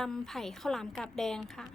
ลำไผ่ข้าวหลามกาบแดงค่ะ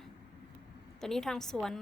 ตัวนี้ทางสวน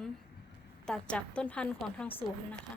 ตัดจากต้นพันธุ์ของทางสวนนะคะ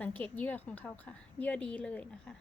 สังเกตเยื่อของเขาค่ะ เยื่อดีเลยนะคะ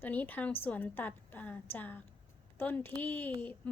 ตัวนี้ทางสวนตัดาจากต้นที่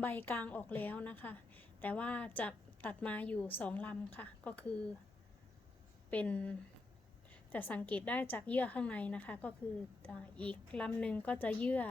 ใบกลางออกแล้วนะคะ แต่ว่าจะตัดมาอยู่สองลำค่ะ ก็คือเป็น จะสังเกตได้จากเยื่อข้างในนะคะ ก็คืออีกลำหนึ่งก็จะเยื่อ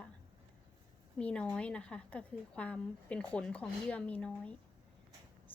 มีน้อยนะคะ ก็คือความเป็นขนของเยื่อมีน้อย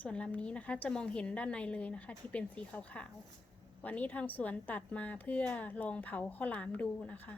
ส่วนลำนี้นะคะจะมองเห็นด้านในเลยนะคะ ที่เป็นสีขาวๆ วันนี้ทางสวนตัดมาเพื่อลองเผาข้าวหลามดูนะคะ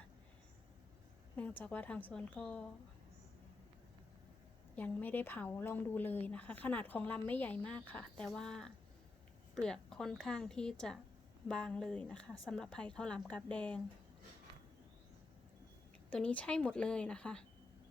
เนื่องจากว่าทางสวนก็ ยังไม่ได้เผาลองดูเลยนะคะ ขนาดของลำไม่ใหญ่มากค่ะ แต่ว่าเปลือกค่อนข้างที่จะ บางเลยนะคะสำหรับไผ่ข้าวหลามกับแดง ตัวนี้ใช่หมดเลยนะคะ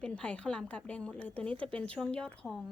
เป็นไผ่ข้าวหลามกับแดงหมดเลย ตัวนี้จะเป็นช่วงยอดของ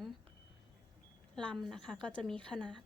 ลำนะคะ ก็จะมีขนาด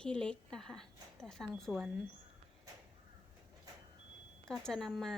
ที่เล็กนะคะ แต่ทางสวน ก็จะนำมา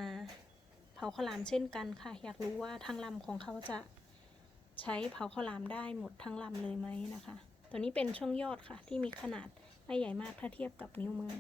เผาข้าวหลามเช่นกันค่ะ อยากรู้ว่าทางลำของเขาจะใช้เผาข้าวหลามได้หมดทั้งลำเลยไหมนะคะ ตัวนี้เป็นช่วงยอดค่ะ ที่มีขนาดไม่ใหญ่มากถ้าเทียบกับนิ้วมือ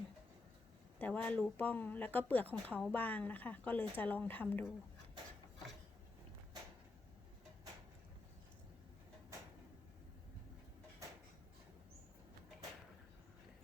แต่ว่ารูป้องแล้วก็เปลือกของเขาบางนะคะ ก็เลยจะลองทำดู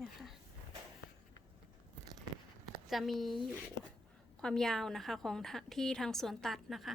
นี่ยค่ะจะมีอยู่ความยาวนะคะของที่ทางสวนตัดนะคะ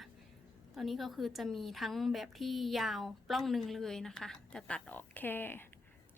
ตอนนี้ก็คือจะมีทั้งแบบที่ยาวปล้องหนึ่งเลยนะคะ จะตัดออกแค่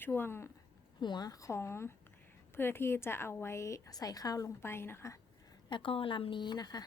ช่วงหัวของ เพื่อที่จะเอาไว้ใส่ข้าวลงไปนะคะ แล้วก็ลำนี้นะคะ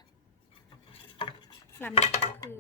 ลำนี้ก็คือ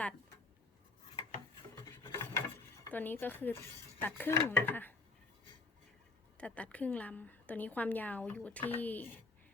ตัด ตัวนี้ก็คือตัดครึ่งนะคะจะตัดครึ่งลำตัวนี้ความยาวอยู่ที่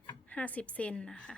50เซนนะคะ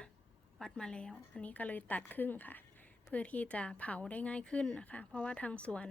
วัดมาแล้ว อันนี้ก็เลยตัดครึ่งค่ะ เพื่อที่จะเผาได้ง่ายขึ้นนะคะ เพราะว่าทางสวน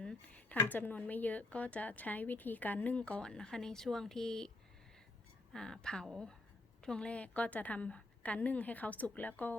ทำจำนวนไม่เยอะก็จะใช้วิธีการนึ่งก่อนนะคะ ในช่วงที่ เผาช่วงแรกก็จะทำการนึ่งให้เขาสุกแล้วก็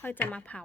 ค่อยจะมาเผา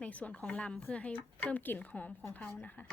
ในส่วนของลำเพื่อให้เพิ่มกลิ่นหอมของเขานะคะ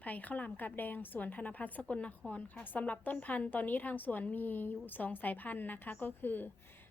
ไผ่ข้าวหลามกับแดงสวนธนพัฒน์สกลนครค่ะสำหรับต้นพันธุ์ตอนนี้ทางสวนมีอยู่สองสายพันธุ์นะคะ ก็คือ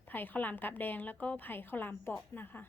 ไผ่ข้าวหลามกับแดงแล้วก็ไผ่ข้าวหลามเปาะนะคะ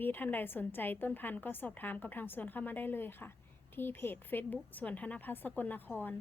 พี่ๆท่านใดสนใจต้นพันธุ์ก็สอบถามกับทางสวนเข้ามาได้เลยค่ะ ที่เพจ Facebook สวนธนพัฒน์สกลนคร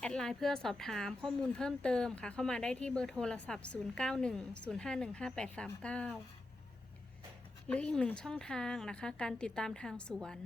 แอดไลน์เพื่อสอบถามข้อมูลเพิ่มเติมค่ะ เข้ามาได้ที่เบอร์โทรศัพท์ 0910515839 หรืออีกหนึ่งช่องทางนะคะ การติดตามทางสวน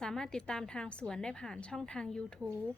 สามารถติดตามทางสวนได้ผ่านช่องทาง YouTube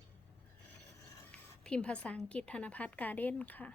พิมพ์ภาษาอังกฤษธนพัฒน์การ์เด้นค่ะ